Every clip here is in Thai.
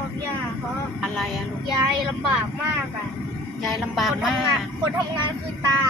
อบย่าเพราะอะไรอะลูกยายลำบากมากอะ ยายลำบากคนมาทำงานกคนทำงานคือตา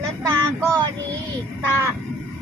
แล้วตาก็นี้ตา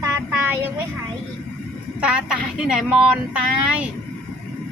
ตาตายังไม่หายอีกตาตายที่ไหนมอนตาย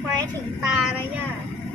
หมายถึงตานะย่า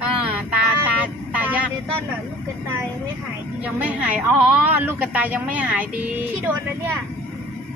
อ่าตาตาตายากในต้นอะลูกกระตายยังไม่หายดียังไม่หายอ๋อลูกกระตายยังไม่หายดีที่โดนนะเนี่ย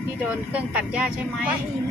ที่โดนเครื่องตัดหญ้าใช่ไหมมาหิน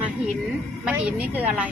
มาหินมาหินนี่คืออะไร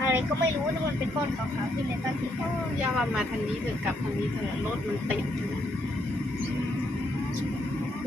อะไรก็ไม่รู้แต่มันเป็นก้อนขาวๆที่ในต้นที่โอ้ยาว่ามาทางนี้เถอะกลับทางนี้เถอะรถมันติด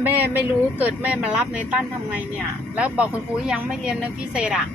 แม่ไม่รู้เกิดแม่มารับในตั้นทำไงเนี่ย แล้วบอกคุณครูยังไม่เรียนเรื่องพิเศษอะ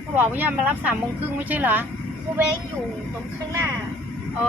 เขาบอกว่ายังมารับสามโมงครึ่งไม่ใช่เหรอครูแบงค์อยู่ตรงข้างหน้า เอ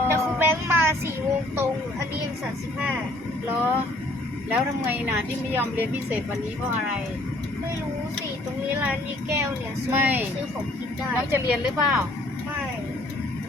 อแต่ครูแบงค์มาสี่โมงตรง อันนี้ยังสามสิบห้า เหรอแล้วทำไงนะที่ไม่ยอมเรียนพิเศษวันนี้เพราะอะไร ไม่รู้สิตรงนี้ร้านยีแก้วเนี่ยซื้อไม่ ซื้อของกินได้แล้วจะเรียนหรือเปล่า ไม่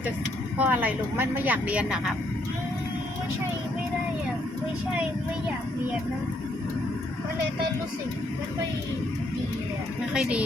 จะเพราะอะไรลูกมันไม่อยากเรียนนะครับอืมไม่ใช่ไม่ได้อยากไม่ใช่ไม่อยากเรียนนะเพราะในเต้นรู้สึกไม่ค่อยดีเลยอะไม่ค่อยดี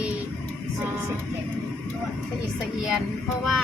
รู้สึกสึกเด็กตัวสะอิดสะเอียน เพราะว่า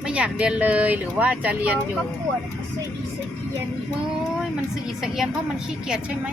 ไม่อยากเรียนเลยหรือว่าจะเรียนอยู่ก็ปวดอะสะอีสะเอียนโอ้ยมันสะอิดสะเอียนเพราะมันขี้เกียจใช่ไหม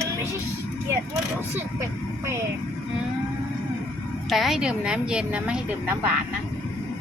มันไม่ใช่ขี้เกียจมันรู้สึกแปลกอืมแต่ให้ดื่มน้ำเย็นนะไม่ให้ดื่มน้ำหวานนะ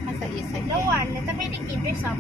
ถ้าสะอิดสะๆเอีแล้วยนหวานเนี่ยจะไม่ได้กินด้วยซ้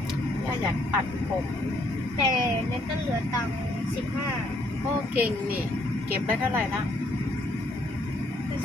ย่าอยากตัดผมำแต่เนี่ยก็เหลือตังค์สิบห้าโอ้เก่งนี่ เก็บได้เท่าไหร่ละ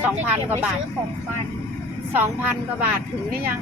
สองพันกว่าบาท ซื้อของฟันสองพันกว่าบาทถึงหรือยัง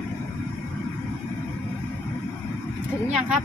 ถึงยังครับ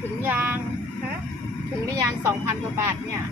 ถึงยังฮะ ถึงหรือยังสองพันกว่าบาทเนี่ย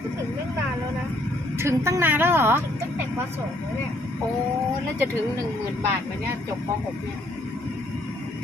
ก็ถึงเรื่องนานแล้วนะถึงตั้งนานแล้วเหรอ ถึงตั้งแต่ปสองแล้วเนี่ยโอ้แล้วจะถึงหนึ่งหมื่นบาทไหมเนี่ยจบป .6 เนี่ย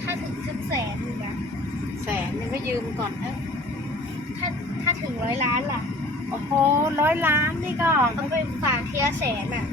ถ้าถึงสักแสนหนึ่งอะแสนนึงก็ยืมก่อนเถอะถ้าถ้าถึงร้อยล้านล่ะโอ้โหร้อยล้านนี่ก็เอาไปฝากทีละแสนอะ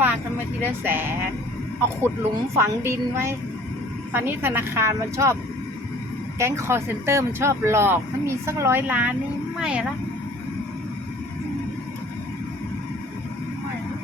ฝากกันมาทีละแสนเอาขุดหลุมฝังดินไว้ ตอนนี้ธนาคารมันชอบ แก๊งคอร์เซนเตอร์มันชอบหลอกถ้ามีสักร้อยล้านนี่ไม่ละไม่ละ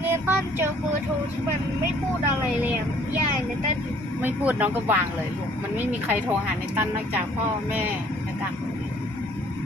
เนตันเจอเบอร์โทรที่มันไม่พูดอะไรเลยอะยายเนตันไม่พูดน้องก็วางเลยลูก มันไม่มีใครโทรหาในตั้นนอกจากพ่อแม่นะจ๊ะ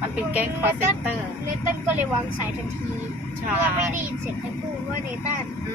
มันเป็นแก๊งคอร์เซนเตอร์ เนตันก็เลยวางสายทันทีใช่เพื่อไม่ได้ยินเสียงใครพูดว่าเนตันอื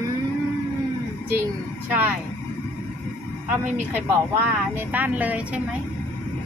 ม จริง ใช่ ถ้าไม่มีใครบอกว่าในตั้นเลยใช่ไหม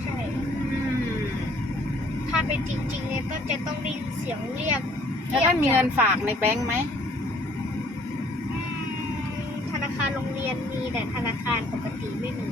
ใช่ อืมถ้าเป็นจริงๆเนตันจะต้องได้ยินเสียงเรียกแล้วได้มีเงินฝากในแบงค์ไหมอืมธนาคารโรงเรียนมีแต่ธนาคารปกติไม่มี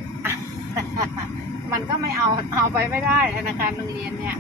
มันก็ไม่เอาเอาไปไม่ได้ธนาคารโรงเรียนเนี่ย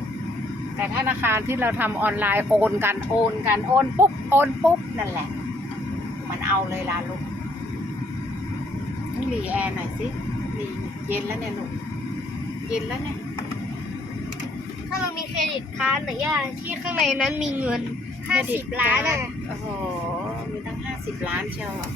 แต่ธนาคารที่เราทำออนไลน์โอนกันโอนกันโอนปุ๊บโอนปุ๊บนั่นแหละ มันเอาเลยล่ะลูก นี่รีแอร์หน่อยสิรีเย็นแล้วเนี่ยลูกเย็นแล้วเนี่ยถ้าเรามีเครดิตการ์ดหรือย่าที่ข้างในนั้นมีเงินห้าสิบล้านอะโอ้โหมีตั้งห้าสิบล้านเชียวอะ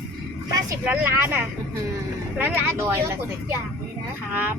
ห้าสิบล้านล้านอะอื้อหือล้านล้านรนี่วยเยอะละกว่าสิทุกอย่างเลยนะครับ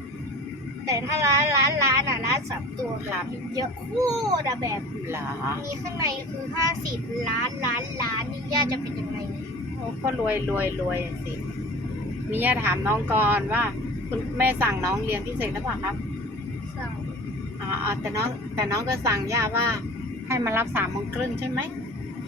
แต่ถ้าร้านร้านร้านอะร้านสามตัวครับเยอะโคตรอะแบบเหรอมีข้างในคือห้าสิบล้านล้านล้านนี่ย่าจะเป็นยังไงเนี่ยโอ้ก็รวยรวยรวยสิ นี่ย่าถามน้องก่อนว่า คุณแม่สั่งน้องเรียนพิเศษหรือเปล่าครับสั่งอ๋ออ๋อแต่น้องแต่น้องก็สั่งย่าว่าให้มารับสามโมงครึ่งใช่ไหม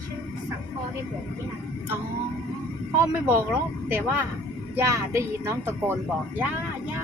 ชื่อสั่งพ่อให้บอกย่าอ๋อพ่อไม่บอกหรอกแต่ว่าย่าได้ยินน้องตะโกนบอกย่าย่า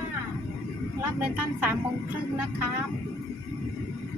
รับในตั้นสามโมงครึ่งนะครับ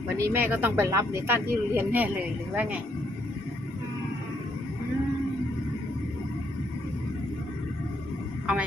วันนี้แม่ก็ต้องไปรับในตั้นที่โรงเรียนแน่เลยหรือว่าไง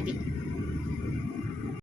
ready.